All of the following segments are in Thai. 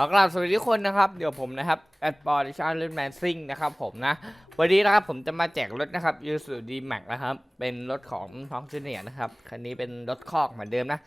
ขอกราบสวัสดีทุกคนนะครับเดี๋ยวผมนะครับแอดบอร์ดิชาร์เลนแมนซิงนะครับผมนะ วันนี้นะครับผมจะมาแจกรถนะครับยูสุดีแม็กนะครับ เป็นรถของท้องจูเนียนะครับ คันนี้เป็นรถคอกเหมือนเดิมนะ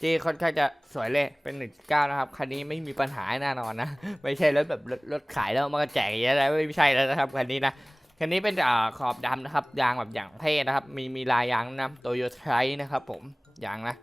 ที่ค่อนข้างจะสวยเลยเป็น1.9นะครับ คันนี้ไม่มีปัญหาแน่นอนนะ ไม่ใช่รถแบบรถรถขายแล้วมาแจกอย่างเงี้นะไม่ใช่แล้วนะครับคันนี้นะคันนี้เป็นอขอบดำนะครับยางแบบอย่างเท่นะครับ มีมีลายยางนะโตโยต้านะครับผมยางนะ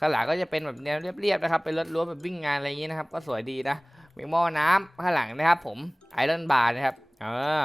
ข้างหลังก็จะเป็นแบบแนวเรียบๆนะครับเป็นรถรั้วแบบวิ่งงานอะไรอย่างนี้นะครับ ก็สวยดีนะมีหม้อน้ำข้างหลังนะครับ ผมไอรอนบาร์นะครับเออ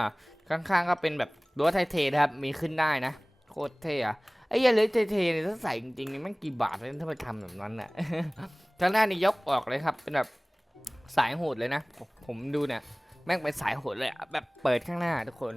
ข้างๆก็เป็นแบบรั้วไทเทนะครับมีขึ้นได้นะ โคตรเท่อะไอ้เหี้ยเลยไทเทเนี่ยถ้าใส่จริงๆนี่มันกี่บาทเลยถ้าไปทำแบบนั้นน่ะข้างหน้านี่ยกออกเลยครับ เป็นแบบสายโหดเลยนะ ผมดูเนี่ยแม่งเป็นสายโหดเลยแบบเปิดข้างหน้าทุกคน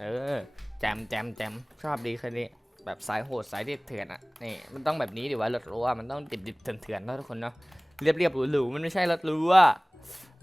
เออแจมแจมแจมชอบดีคันนี้ แบบสายโหดสายเด็ดเถื่อนอะนี่มันต้องแบบนี้ดิวะรถรั้วมันต้องดิบดิบเถื่อนเถื่อนนะทุกคนเนาะเรียบเรียบๆหรูมันไม่ใช่รถรั้ว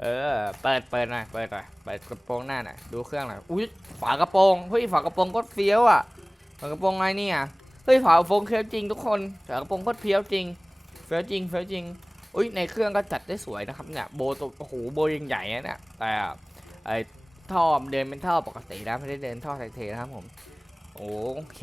เออเปิดเปิดหน่อยเปิดหน่อยเปิดกระโปรงหน้าหน่อยดูเครื่องหน่อยอุ้ยฝากระโปรงเฮ้ยฝากระโปรงโคตรเฟี้ยวอะฝากระโปรงอะไรเนี่ยเฮ้ยฝากระโปรงเฟี้ยวจริงทุกคนฝากระโปรงโคตรเฟี้ยวจริงเฟี้ยวจริงเฟี้ยวจริงอุ้ยในเครื่องก็จัดได้สวยนะครับเนี่ยโบตัวโอ้โหโบยังใหญ่นะเนี่ยแต่ไอท่อเดินเป็นท่อปกตินะไม่ได้เดินท่อไทเทนะครับผม โอ้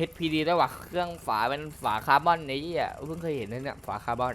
HPD ด้วยว่ะเครื่องฝาเป็นฝาคาร์บอนนี่อะเพิ่งเคยเห็นนะเนี่ยฝาคาร์บอน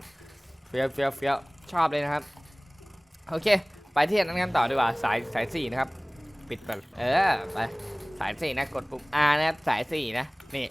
เฟี้ยวเฟี้ยวเฟี้ยวชอบเลยนะครับ โอเค ไปที่อันนั้นกันต่อดีกว่าสายสายสี่นะครับ ปิดก่อนเออไปสายสี่นะกดปุ่ม R นะครับสายสี่นะนี่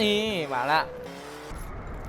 นี่มาละ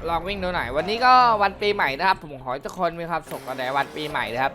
ลองวิ่งดูหน่อยวันนี้ก็วันปีใหม่นะครับ ผมขอให้ทุกคนมีความสุขกันในวันปีใหม่นะครับ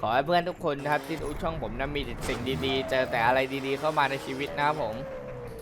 ขอให้เพื่อนทุกคนนะครับที่ดูช่องผมนะมีสิ่งดีๆ เจอแต่อะไรดีๆ เข้ามาในชีวิตนะครับผม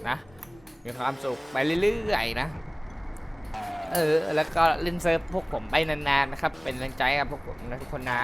นะ มีความสุขไปเรื่อยๆนะ เออ แล้วก็เล่นเซิร์ฟพวกผมไปนานๆนะครับ เป็นกำลังใจกับพวกผมนะทุกคนนะ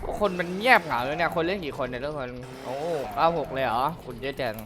พวกคนมันเงียบเหงาเลยเนี่ย คนเล่นกี่คนเนี่ยทุกคน โอ้เก้าหกเลยเหรอ คุณเยอะจัง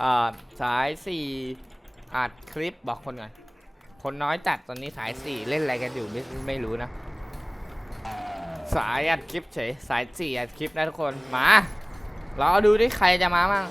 อ่าสายสี่อัดคลิปบอกคนก่อน คนน้อยจัดตอนนี้สายสี่เล่นอะไรกันอยู่ไม่ไม่รู้นะ สายอัดคลิปเฉย สายสี่อัดคลิปนะทุกคน มารอดูดิใครจะมาบ้าง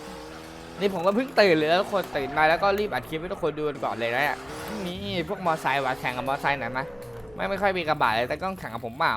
นี่ผมก็เพิ่งตื่นเลยแล้วทุกคนตื่นมาแล้วก็รีบอัดคลิปให้ทุกคนดูกันก่อนเลยนะเนี่ยนี่พวกมอไซค์ว่ะแข่งกับมอไซค์ไหนอยมาไม่ไม่ค่อยมีกระบะเลยแต่กล้องแข่งกับผมเปล่า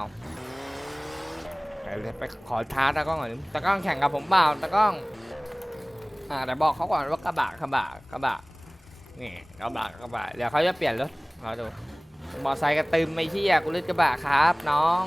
ไปเลยไปขอท้าตากล้องหน่อยดิตากล้องแข่งกับผมเปล่าตากล้อง อ่าแต่บอกเขาก่อนว่ากระบะกระบะกระบะนี่กระบะกระบะเดี๋ยวเขาจะเปลี่ยนรถรอดูมอไซค์กระตึมไม่เที่ยกูเลือกกระบะครับ น้อง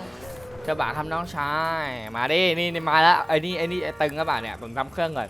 กระบะครับน้องชายมาดินี่นี่มาแล้วไอ้นี่ไอ้นี่ไอ้ตึงกระบะเนี่ยผมทำเครื่องก่อน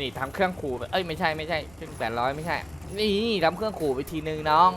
นี่ทำเครื่องขู่ไปเอ้ยไม่ใช่ไม่ใช่เครื่องแปดร้อยไม่ใช่ นี่ทำเครื่องขู่ไปทีนึงน้อง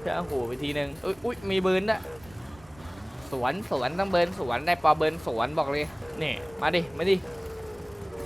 เครื่องขู่ไปทีนึงอุ้ยอุ้ยมีเบิร์นด้วยสวนสวนต้องเบิร์นสวนได้ปอเบิร์นสวนบอกเลยนี่มาดิมาดิ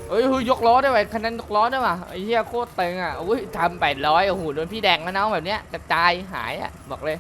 เอ้ยเฮ้ยยกล้อได้ไหมคันนั้นยกล้อได้ป่ะไอ้เหี้ยโคตรตึงอะอุ้ยทำแปดร้อยโอ้โหโดนพี่แดงแล้วน้องแบบเนี้ยกระจายหายอะบอกเลย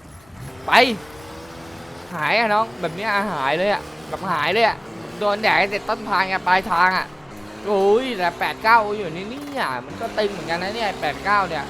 ไป หายอะน้องแบบเนี้ยหายเลยอะแบบหายเลยอะโดนแดดเสร็จต้นทางอะปลายทางอะ โอ้ยแต่แปดเก้าอยู่นี่นี่อะมันก็ตึงเหมือนกันนะเนี่ยแปดเก้าเนี่ย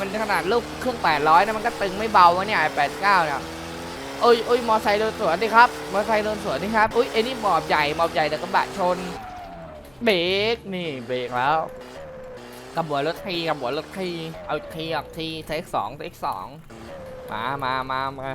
มันขนาดลูกเครื่องแปดร้อยนะมันก็ตึงไม่เบาวะเนี่ยแปดเก้าเนี่ยโอ้ยโอ้ยมอไซค์โดนสวนดิครับมอไซค์โดนสวนดิครับอุ้ยไอ้นี่หมอบใหญ่หมอบใหญ่แต่กระบะชน เบรกนี่เบรกแล้วกระบวนรถทีกระบวนรถทีเอาทีออกทีเทคสองเทคสองมามามามา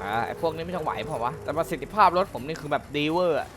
มาไอ้พวกนี้ไม่ต้องไหวเปล่าวะแต่ประสิทธิภาพรถผมนี่คือแบบดีเวอร์อะ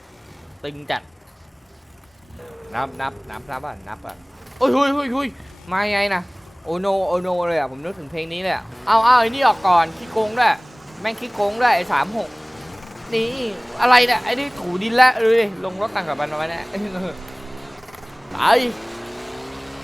ตึงจัด นับนับนับนับอะนับอะโอ้ยหุยหุยหุยมาไงนะโอโนโอโนเลยอะผมนึกถึงเพลงนี้เลยอะเอาเอาไอ้นี่ออกก่อนขี้โกงด้วยแม่งขี้โกงด้วยไอ้สามหกนี่อะไรเนี่ยไอ้นี่ถูดินแล้วเลยลงรถต่างกับมันมาเนี่ยไป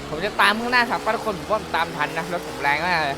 ผมจะตามข้างหน้าสักป้าทุกคนผมว่าผมตามทันนะรถผมแรงมากเลย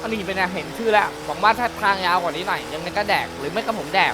อันนี้เป็นเห็นชื่อแล้วหวังว่าถ้าทางยาวกว่านี้หน่อยยังไงก็แดกหรือไม่ก็ผมแดก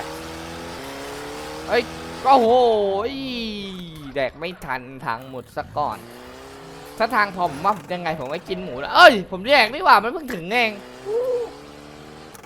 เฮ้ยก็โหย ดกไม่ทันทางหมดซะก่อน ถ้าทางพอผมว่าผมยังไงผมก็กินหมูแล้วเอ้ย ผมแดกดีกว่ามันเพิ่งถึงเอง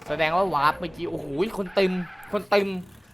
แสดงว่าวาร์ปเมื่อกี้โอ้โหคนเตึมคนเตึม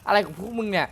อะไรของพวกมึงเนี่ย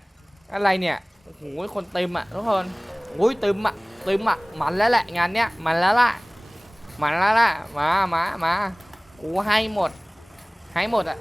อะไรเนี่ยโอ้โหคนเตึมอะทุกคนโอ้ยเตึมอะตึมอะมันแล้วแหละงานเนี้ยมันแล้วล่ะมันแล้วล่ะมามามากูให้หมด ให้หมดอะ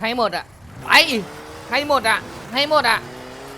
ให้หมดอะไปให้หมดอะให้หมดอะ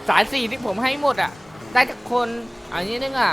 สายสี่ที่ผมให้หมดอะ ได้ทุกคนอันนี้นึงอะ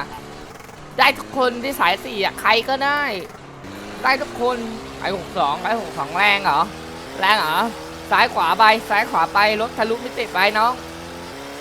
ได้ทุกคนที่สายสี่อะใครก็ได้ ได้ทุกคนไอหกสองไอหกสองแรงเหรอ แรงเหรอ ซ้ายขวาไป ซ้ายขวาไป รถทะลุมิติไปน้อง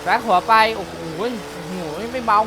ซ้ายขวาไป โอ้โหโอ้โหไม่เบา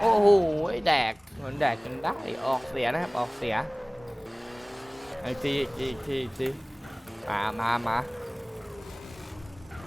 โอ้โห แดกเหมือนแดกกันได้ ออกเสียนะครับ ออกเสียไอ้ทีทีทีทีมามามา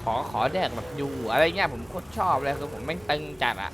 ขอขอแดกแบบอยู่อะไรเงี้ยผมโคตรชอบเลยคือผมแม่งตึงจัดอะ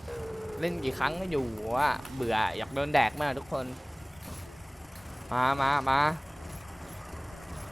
เล่นกี่ครั้งก็อยู่อะเบื่ออยากโดนแดกมากทุกคน มามามา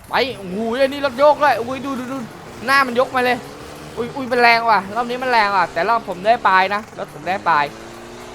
ไปโอ้โหอันนี้รถยกเลยอุ้ยดูดูดูหน้ามันยกมาเลยอุ้ยอุ้ยมันแรงว่ะรอบนี้มันแรงว่ะแต่รอบผมได้ปลายนะรถผมได้ปลาย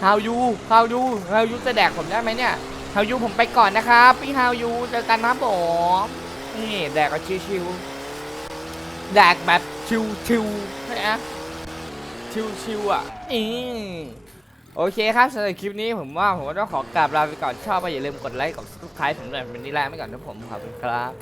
How you How you How you จะแดกผมได้ไหมเนี่ย How you ผมไปก่อนนะครับพี่ How you เจอกันนะบผมนี่แดกก็ชิวๆแดกแบบ ชิวๆนะชิวๆอะนี่โอเคครับสำหรับคลิปนี้ผมว่าผมก็ต้องขอกราบลาไปก่อนชอบก็อย่าลืมกดไลค์กด subscribe ผมด้วยเป็นนี่แรกไม่ก่อนนะผมขอบคุณครับ